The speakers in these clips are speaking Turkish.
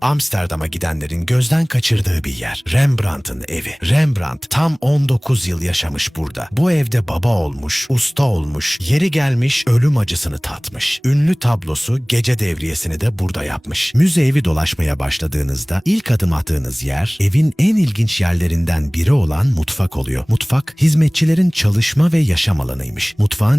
Amsterdam'a gidenlerin gözden kaçırdığı bir yer. Rembrandt'ın evi. Rembrandt tam 19 yıl yaşamış burada. Bu evde baba olmuş, usta olmuş, yeri gelmiş ölüm acısını tatmış. Ünlü tablosu Gece Devriyesini de burada yapmış. Müze evi dolaşmaya başladığınızda ilk adım attığınız yer evin en ilginç yerlerinden biri olan mutfak oluyor. Mutfak hizmetçilerin çalışma ve yaşam alanıymış. Mutfağın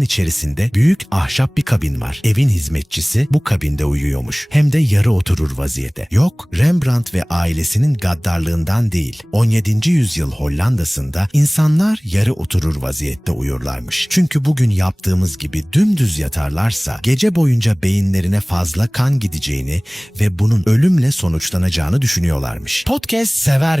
içerisinde büyük ahşap bir kabin var. Evin hizmetçisi bu kabinde uyuyormuş. Hem de yarı oturur vaziyete. Yok, Rembrandt ve ailesinin gaddarlığından değil. 17. yüzyıl Hollanda'sında insanlar yarı oturur vaziyette uyurlarmış. Çünkü bugün yaptığımız gibi dümdüz yatarlarsa gece boyunca beyinlerine fazla kan gideceğini ve bunun ölümle sonuçlanacağını düşünüyorlarmış. Podcast sever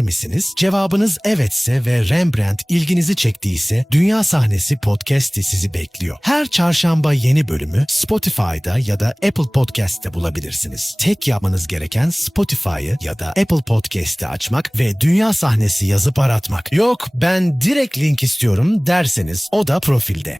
misiniz? Cevabınız evetse ve Rembrandt ilginizi çektiyse Dünya Sahnesi Podcast'i sizi bekliyor. Her çarşamba yeni bölümü Spotify'da ya da Apple Podcast'te bulabilirsiniz. Tek yapmanız gereken Spotify'ı ya da Apple Podcast'i açmak ve Dünya Sahnesi yazıp aratmak. Yok ben direkt link istiyorum derseniz o da profilde.